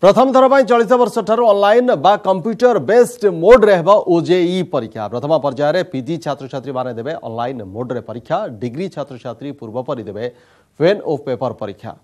प्रथम थर पर चलित वर्ष ठार अनलाइन कंप्यूटर बेस्ड मोड्रे ओजेई परीक्षा प्रथम पर्यायर पिजी छात्र छात्री मैंने देवे अनलाइन मोड्रे परीक्षा डिग्री छात्र छात्री पूर्वपरी देवे पेन और पेपर परीक्षा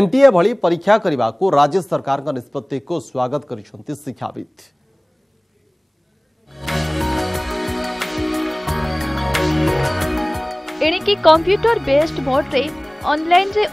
एनटीए भली परीक्षा करने को राज्य सरकार निष्पत्ति को स्वागत कर शिक्षाविद एणिकी कंप्यूटर बेस्ड मोड रे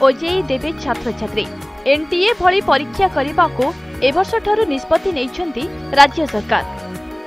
ओजेई e देवे छात्र छात्री ଏନ୍ଟିଏ ଭଳି ପରୀକ୍ଷା କରିବାକୁ ଏବର୍ଷଠାରୁ ନିଷ୍ପତ୍ତି ନେଇଛନ୍ତି ରାଜ୍ୟ ସରକାର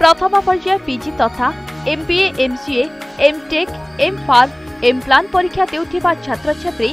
ପ୍ରଥମ ପର୍ଯ୍ୟାୟ ପିଜି ତଥା MBA MCA MTech M Pharm M Plan ପରୀକ୍ଷା ଦେଉଥିବା ଛାତ୍ରଛାତ୍ରୀ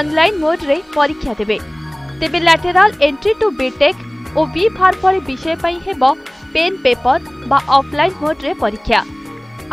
ଅନ୍ଲାଇନ୍ ମୋଡ୍ରେ ପରୀକ୍ଷା ଦେବେ ତେବେ ଲାଟେରାଲ୍ ଏଣ୍ଟ୍ରି ଟୁ ବିଟେକ୍ ଓ ବି ଫାର୍ମ ଭଳି ବିଷୟ ପାଇଁ ହେବ ପେନ୍ ପେପର ବା ଅଫ୍ଲାଇନ୍ ମୋଡ୍ରେ ପରୀକ୍ଷା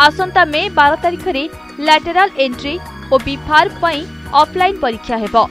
ଆସନ୍ତା ମେ ବାର ତାରିଖରେ ଲାଟେରାଲ୍ ଏଣ୍ଟ୍ରି ଓ ବି ଫାର୍ମ ପାଇଁ ଅଫ୍ଲାଇନ୍ ପରୀକ୍ଷା ହେବ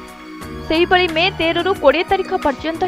से मे तेरह रु कोड़े तारीख पर्यंत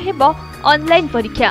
ऑनलाइन परीक्षा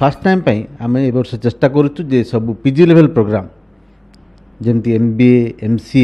फर्स्ट टाइम पाई आम एवर्ष चेस्टा कर सब पिजी लेवल प्रोग्राम जमी MBA B M C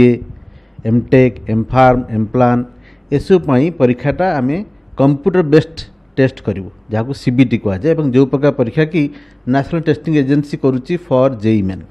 M Tech M Pharm M Plan परीक्षाटा आम कंप्यूटर बेस्ड टेस्ट करूँ जहाँ सीबीटी सी जाए और जो प्रकार परीक्षा की नेशनल टेस्टिंग एजेंसी करुच्ची फॉर जेई मेन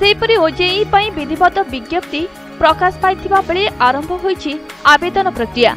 से ओजेई विधिवत विज्ञप्ति প্রকাশ পাইথিবা বেলে আরম্ভ হয়েছে আবেদন প্রক্রিয়া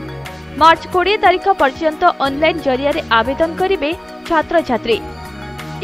মার্চ কোড়িয়ে তারিখ পর্যন্ত অনলাইন জরিয়ারে আবেদন করবে ছাত্রছাত্রী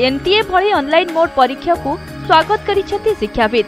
এনটিএ ভি অনলাইন মোড পরীক্ষাকে স্বাগত করেছেন শিক্ষাবিদ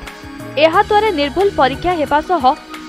এদ্বারা নির্ভুল পরীক্ষা হওয়া সহ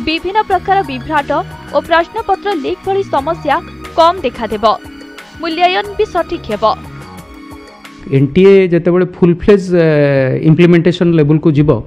বিভিন্ন প্রকার বিভ্রাট ও প্রশ্নপত্র লিক ভি সমস্যা কম দেখাদেব মূল্যায়ন বি সঠিক হব ଏନ୍ ଟି ଏ ଯେତେବେଳେ ଫୁଲ୍ ଫ୍ଲେଜ୍ ଇମ୍ପ୍ଲିମେଣ୍ଟେସନ୍ ଲେବୁଲ୍କୁ ଯିବ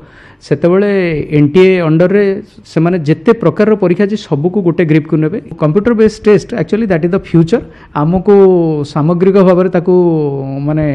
ସେତେବେଳେ ଏନ୍ ଟି ଏ ଅଣ୍ଡରରେ ସେମାନେ ଯେତେ ପ୍ରକାରର ପରୀକ୍ଷା ଅଛି ସବୁକୁ ଗୋଟେ ଗ୍ରିପ୍କୁ ନେବେ computer base test actually that is the future ଆମକୁ ସାମଗ୍ରିକ ଭାବରେ ତାକୁ ମାନେ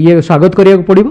ଇଏ ସ୍ୱାଗତ କରିବାକୁ ପଡ଼ିବ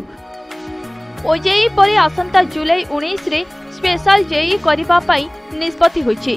ଓଜେଇ ପରେ ଆସନ୍ତା ଜୁଲାଇ ଉଣେଇଶରେ ସ୍ପେଶାଲ ଜେଇ କରିବା ପାଇଁ ନିଷ୍ପତ୍ତି ହୋଇଛି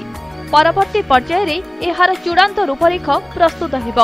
ପରବର୍ତ୍ତୀ ପର୍ଯ୍ୟାୟରେ ଏହାର ଚୂଡ଼ାନ୍ତ ରୂପରେଖ ପ୍ରସ୍ତୁତ ହେବ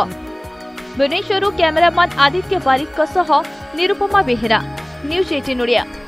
ಭುವನೇಶ್ವರು ಕ್ಯಾಮೆರಾಮನ್ ಆದಿತ್ಯ ಬಾರಿಕ್ ಸಹ ನಿರುಪಮಾ ಬೆಹರಾ ನ್ಯೂಸ್ ಏಟಿನ್ ಒಡಿಯಾ